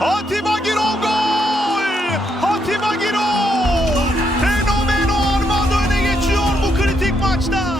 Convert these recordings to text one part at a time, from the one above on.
Atiba Giron gol! Atiba Giron! Fenomeno Armado öne geçiyor bu kritik maçta.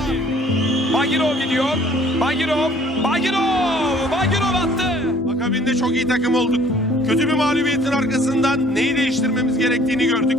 Bagirov gidiyor. Bagirov, Bagirov, Bagirov attı. Akabinde çok iyi takım olduk. Kötü bir mağlubiyetin arkasından neyi değiştirmemiz gerektiğini gördük.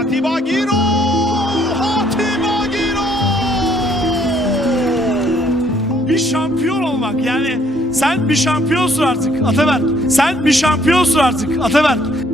Atiba Giron! Şampiyon olmak yani sen bir şampiyonsun artık Ataberk. Sen bir şampiyonsun artık Ataberk.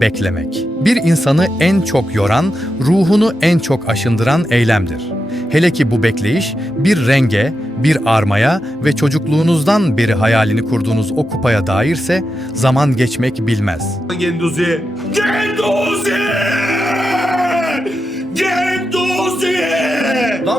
Beklemek. Bir insanı en çok yoran, ruhunu en çok aşındıran eylemdir. Hele ki bu bekleyiş bir renge, bir armaya ve çocukluğunuzdan beri hayalini kurduğunuz o kupaya dairse zaman geçmek bilmez. Genduzi. Genduzi!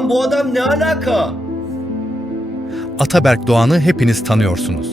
Lan bu adam ne alaka? Ataberk Doğan'ı hepiniz tanıyorsunuz.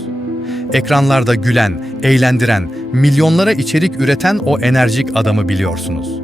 Ekranlarda gülen, eğlendiren, milyonlara içerik üreten o enerjik adamı biliyorsunuz.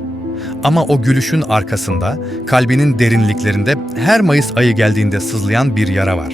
Ama o gülüşün arkasında, kalbinin derinliklerinde her Mayıs ayı geldiğinde sızlayan bir yara var.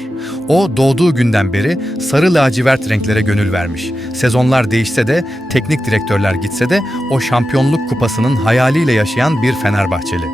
O doğduğu günden beri sarı lacivert renklere gönül vermiş. Sezonlar değişse de, teknik direktörler gitse de o şampiyonluk kupasının hayaliyle yaşayan bir Fenerbahçeli.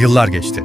Yıllar geçti.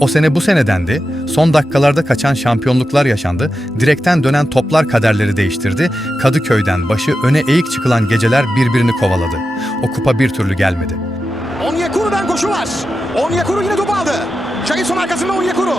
O sene bu senedendi, son dakikalarda kaçan şampiyonluklar yaşandı, direkten dönen toplar kaderleri değiştirdi, Kadıköy'den başı öne eğik çıkılan geceler birbirini kovaladı. O kupa bir türlü gelmedi. Onyekuru'dan koşu var. Onyekuru yine topu aldı. Jason arkasında Onyekuru.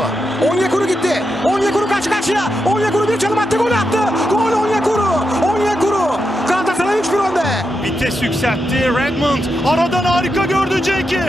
Onyekuru gitti. Onyekuru karşı karşıya. Onyekuru bir çalım attı. Gol attı. Gol Onyekuru. Onyekuru. Galatasaray 3-1 önde. Vites yükseltti Redmond. Aradan harika gördü Cenk'i.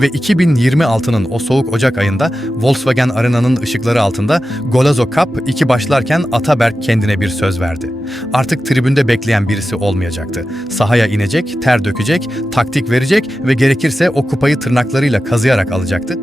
Ve 2026'nın o soğuk Ocak ayında Volkswagen Arena'nın ışıkları altında Golazo Cup iki başlarken Ataberk kendine bir söz verdi. Artık tribünde bekleyen birisi olmayacaktı. Sahaya inecek, ter dökecek, taktik verecek ve gerekirse o kupayı tırnaklarıyla kazıyarak alacaktı.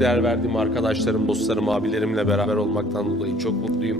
Değer verdiğim arkadaşlarım, dostlarım, abilerimle beraber olmaktan dolayı çok mutluyum.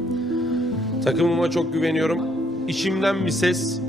Takımıma çok güveniyorum. İçimden bir ses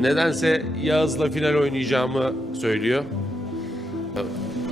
nedense Yağız'la final oynayacağımı söylüyor.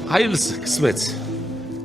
Hayırlısı, kısmet.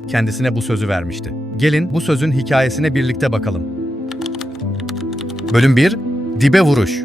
kendisine bu sözü vermişti. Gelin bu sözün hikayesine birlikte bakalım. Bölüm 1 Dibe Vuruş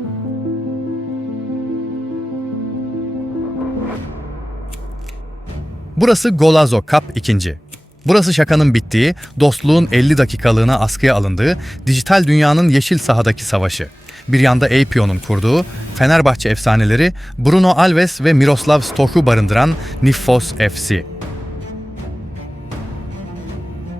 Burası Golazo Cup 2. Burası şakanın bittiği, dostluğun 50 dakikalığına askıya alındığı, dijital dünyanın yeşil sahadaki savaşı. Bir yanda Apion'un kurduğu, Fenerbahçe efsaneleri Bruno Alves ve Miroslav Stoch'u barındıran Nifos FC.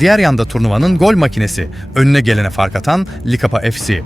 Diğer yanda turnuvanın gol makinesi, önüne gelene fark atan Likapa FC.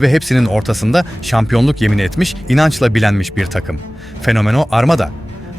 Ve hepsinin ortasında şampiyonluk yemin etmiş, inançla bilenmiş bir takım. Fenomeno Armada.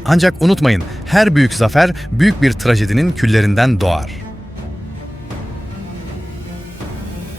Ancak unutmayın, her büyük zafer büyük bir trajedinin küllerinden doğar.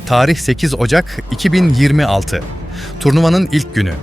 Tarih 8 Ocak 2026. Turnuvanın ilk günü.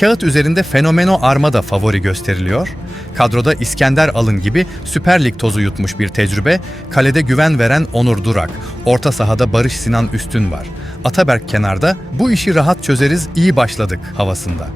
Kağıt üzerinde Fenomeno Armada favori gösteriliyor. Kadroda İskender Alın gibi Süper Lig tozu yutmuş bir tecrübe, kalede güven veren Onur Durak, orta sahada Barış Sinan Üstün var. Ataberk kenarda bu işi rahat çözeriz iyi başladık havasında.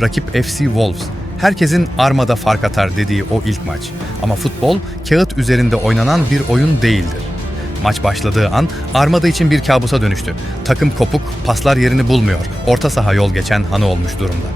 Rakip FC Wolves. Herkesin armada fark atar dediği o ilk maç. Ama futbol kağıt üzerinde oynanan bir oyun değildir. Maç başladığı an armada için bir kabusa dönüştü. Takım kopuk, paslar yerini bulmuyor. Orta saha yol geçen hanı olmuş durumda.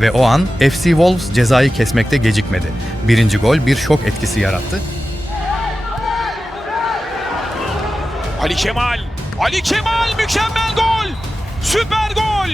Ve o an FC Wolves cezayı kesmekte gecikmedi. Birinci gol bir şok etkisi yarattı. Ali Kemal, Ali Kemal mükemmel gol. Süper gol.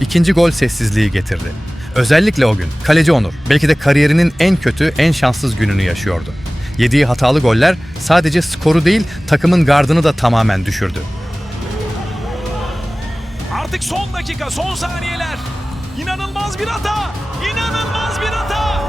İkinci gol sessizliği getirdi. Özellikle o gün kaleci Onur belki de kariyerinin en kötü, en şanssız gününü yaşıyordu. Yediği hatalı goller sadece skoru değil takımın gardını da tamamen düşürdü. Artık son dakika, son saniyeler. İnanılmaz bir hata. İnanılmaz bir hata.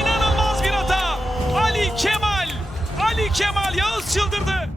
İnanılmaz bir hata. Ali Kemal. Ali Kemal Yağız çıldırdı.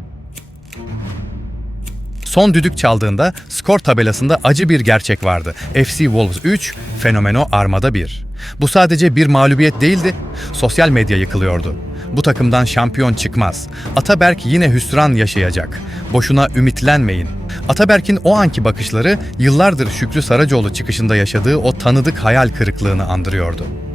Son düdük çaldığında skor tabelasında acı bir gerçek vardı. FC Wolves 3, Fenomeno Armada 1. Bu sadece bir mağlubiyet değildi. Sosyal medya yıkılıyordu. Bu takımdan şampiyon çıkmaz. Ataberk yine hüsran yaşayacak. Boşuna ümitlenmeyin. Ataberk'in o anki bakışları yıllardır Şükrü Saracoğlu çıkışında yaşadığı o tanıdık hayal kırıklığını andırıyordu.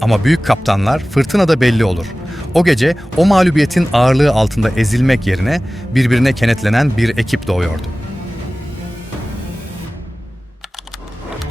Ama büyük kaptanlar fırtınada belli olur. O gece o mağlubiyetin ağırlığı altında ezilmek yerine birbirine kenetlenen bir ekip doğuyordu.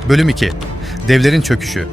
Bölüm 2. Devlerin çöküşü.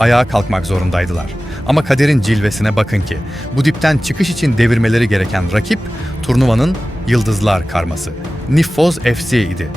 Ayağa kalkmak zorundaydılar. Ama kaderin cilvesine bakın ki bu dipten çıkış için devirmeleri gereken rakip turnuvanın Yıldızlar karması. Niffoz FC idi.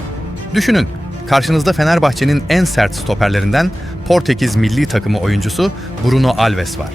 Düşünün, karşınızda Fenerbahçe'nin en sert stoperlerinden Portekiz milli takımı oyuncusu Bruno Alves var.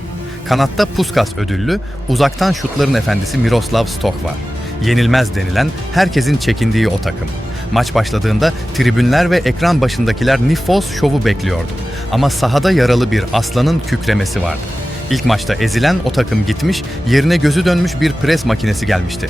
Kanatta Puskas ödüllü, uzaktan şutların efendisi Miroslav Stok var. Yenilmez denilen, herkesin çekindiği o takım. Maç başladığında tribünler ve ekran başındakiler Nifos şovu bekliyordu. Ama sahada yaralı bir aslanın kükremesi vardı. İlk maçta ezilen o takım gitmiş, yerine gözü dönmüş bir pres makinesi gelmişti.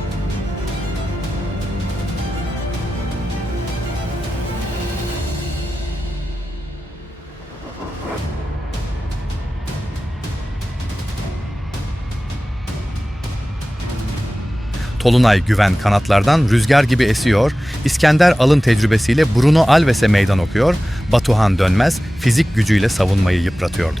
Tolunay Güven kanatlardan rüzgar gibi esiyor, İskender Alın tecrübesiyle Bruno Alves'e meydan okuyor, Batuhan Dönmez fizik gücüyle savunmayı yıpratıyordu.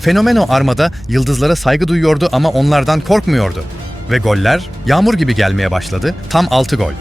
Fenomeno Armada yıldızlara saygı duyuyordu ama onlardan korkmuyordu. Ve goller yağmur gibi gelmeye başladı. Tam 6 gol.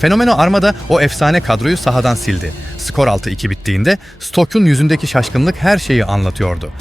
Fenomeno Armada o efsane kadroyu sahadan sildi. Skor 6-2 bittiğinde Stok'un yüzündeki şaşkınlık her şeyi anlatıyordu.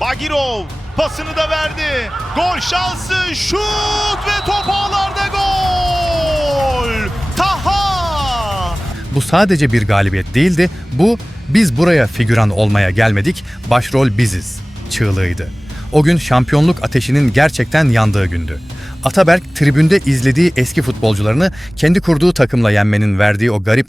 Bagirov pasını da verdi. Gol şansı, şut ve top ağlarda gol. Taha! Bu sadece bir galibiyet değildi, bu biz buraya figüran olmaya gelmedik, başrol biziz çığlığıydı. O gün şampiyonluk ateşinin gerçekten yandığı gündü. Ataberk tribünde izlediği eski futbolcularını kendi kurduğu takımla yenmenin verdiği o garip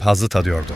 hazzı tadıyordu.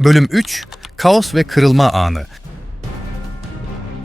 Bölüm 3 Kaos ve kırılma anı.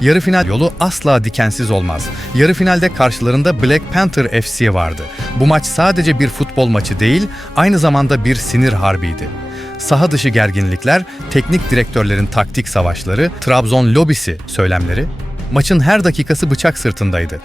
Yarı final yolu asla dikensiz olmaz. Yarı finalde karşılarında Black Panther FC vardı. Bu maç sadece bir futbol maçı değil, aynı zamanda bir sinir harbiydi. Saha dışı gerginlikler, teknik direktörlerin taktik savaşları, Trabzon lobisi söylemleri, maçın her dakikası bıçak sırtındaydı.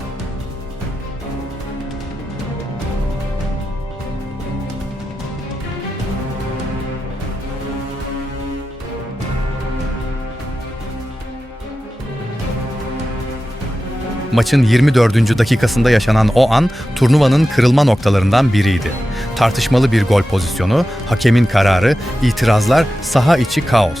Maçın 24. dakikasında yaşanan o an turnuvanın kırılma noktalarından biriydi. Tartışmalı bir gol pozisyonu, hakemin kararı, itirazlar, saha içi kaos.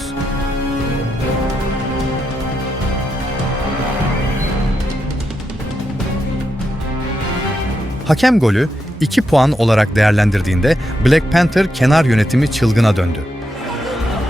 Hakem golü 2 puan olarak değerlendirdiğinde Black Panther kenar yönetimi çılgına döndü.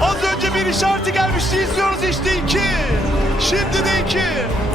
Az önce bir işareti gelmişti izliyoruz işte iki. Şimdi de.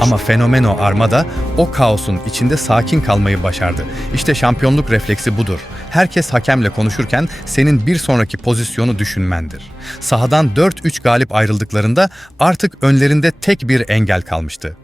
Ama Fenomeno Armada o kaosun içinde sakin kalmayı başardı. İşte şampiyonluk refleksi budur. Herkes hakemle konuşurken senin bir sonraki pozisyonu düşünmendir. Sahadan 4-3 galip ayrıldıklarında artık önlerinde tek bir engel kalmıştı.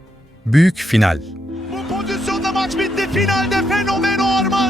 Büyük final. Bu pozisyonda maç bitti. Finalde Fenomeno Armada.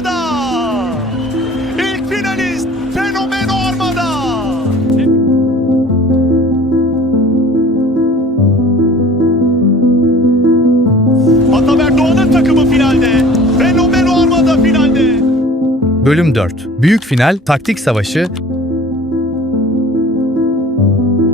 Bölüm 4. Büyük final, taktik savaşı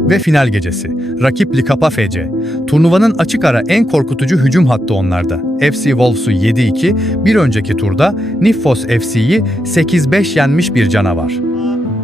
ve final gecesi. Rakip Likapa FC. Turnuvanın açık ara en korkutucu hücum hattı onlarda. FC Wolves'u 7-2, bir önceki turda Nifos FC'yi 8-5 yenmiş bir canavar.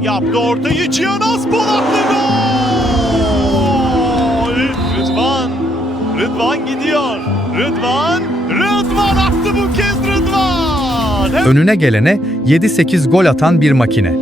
Yaptı ortayı Cihanas Polatlı gol! Rıdvan, Rıdvan gidiyor. Rıdvan Önüne gelene 7-8 gol atan bir makine.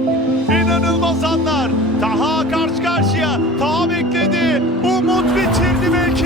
İnanılmaz anlar. Taha karşı karşıya. Taha bekledi. Umut bitirdi belki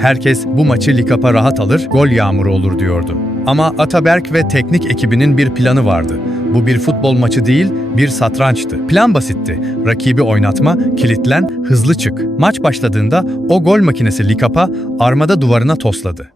Herkes bu maçı Likap'a rahat alır, gol yağmuru olur diyordu. Ama Ataberk ve teknik ekibinin bir planı vardı. Bu bir futbol maçı değil, bir satrançtı. Plan basitti. Rakibi oynatma, kilitlen, hızlı çık. Maç başladığında o gol makinesi Likap'a armada duvarına tosladı.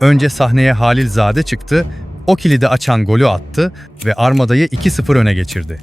Önce sahneye Halil Zade çıktı, o kilidi açan golü attı ve armadayı 2-0 öne geçirdi.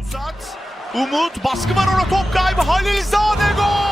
Uzat. Umut baskı var ona top kaybı. Halilzade gol!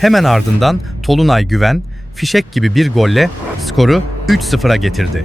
Hemen ardından Tolunay Güven, fişek gibi bir golle skoru 3-0'a getirdi.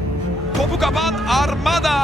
Topu kapan Armada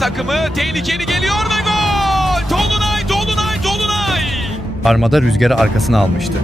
takımı tehlikeli geliyor ve gol! Dolunay, Dolunay, Dolunay! Armada rüzgarı arkasına almıştı.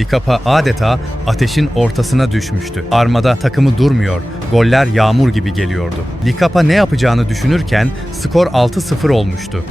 Likapa adeta ateşin ortasına düşmüştü. Armada takımı durmuyor, goller yağmur gibi geliyordu. Likapa ne yapacağını düşünürken skor 6-0 olmuştu.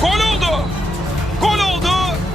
Gol oldu! Gol oldu!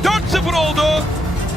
4-0 oldu!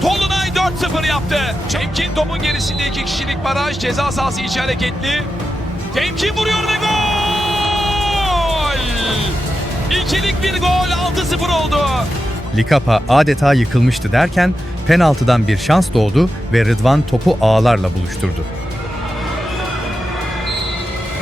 Tolunay 4-0 yaptı. Temkin topun gerisinde iki kişilik baraj ceza sahası içi hareketli. Temkin vuruyor ve gol! İkilik bir gol 6-0 oldu. Likapa adeta yıkılmıştı derken penaltıdan bir şans doğdu ve Rıdvan topu ağlarla buluşturdu.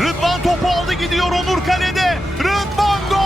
Rıdvan topu aldı gidiyor Onur kalede. Rıdvan gol!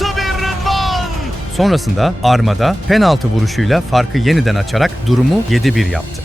6-1 Rıdvan! Sonrasında Armada penaltı vuruşuyla farkı yeniden açarak durumu 7-1 yaptı.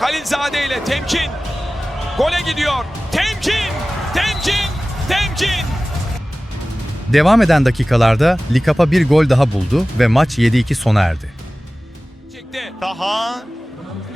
Halilzade ile Temkin. Gole gidiyor. Temkin! Temkin! Temkin! Devam eden dakikalarda Likapa bir gol daha buldu ve maç 7-2 sona erdi. Çekti. Daha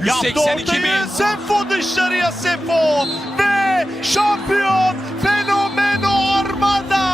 yaptı 182 ortayı. bin. Sefo dışarıya Sefo. Ve şampiyon Fenomeno Armada.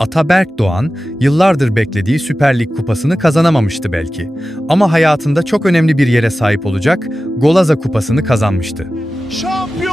Ataberk Doğan yıllardır beklediği Süper Lig kupasını kazanamamıştı belki. Ama hayatında çok önemli bir yere sahip olacak Golaza kupasını kazanmıştı. Şampiyonluğu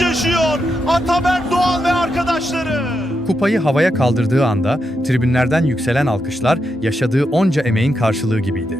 sevinç yaşıyor Ataberk Doğan ve arkadaşları. Kupayı havaya kaldırdığı anda tribünlerden yükselen alkışlar yaşadığı onca emeğin karşılığı gibiydi.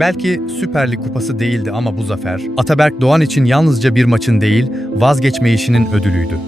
Belki Süper Lig kupası değildi ama bu zafer Ataberk Doğan için yalnızca bir maçın değil, vazgeçmeyişinin ödülüydü.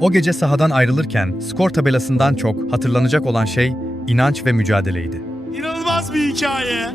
O gece sahadan ayrılırken skor tabelasından çok hatırlanacak olan şey inanç ve mücadeleydi. İnanılmaz bir hikaye.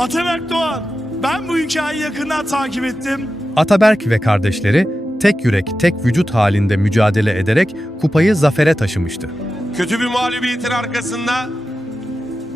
Ataberk Doğan. Ben bu hikayeyi yakından takip ettim. Ataberk ve kardeşleri tek yürek, tek vücut halinde mücadele ederek kupayı zafere taşımıştı. Kötü bir mağlubiyetin arkasında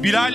Bilal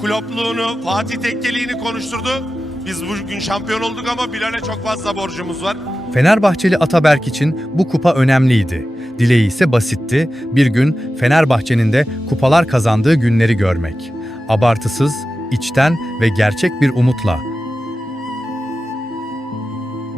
kulopluğunu, Fatih Tekkeliğini konuşturdu. Biz bugün şampiyon olduk ama Bilal'e çok fazla borcumuz var. Fenerbahçeli Ataberk için bu kupa önemliydi. Dileği ise basitti. Bir gün Fenerbahçe'nin de kupalar kazandığı günleri görmek. Abartısız, içten ve gerçek bir umutla.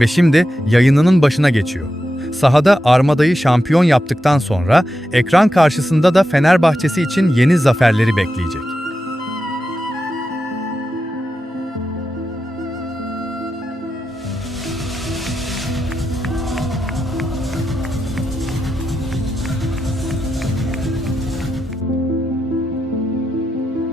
Ve şimdi yayınının başına geçiyor. Sahada Armada'yı şampiyon yaptıktan sonra ekran karşısında da Fenerbahçesi için yeni zaferleri bekleyecek.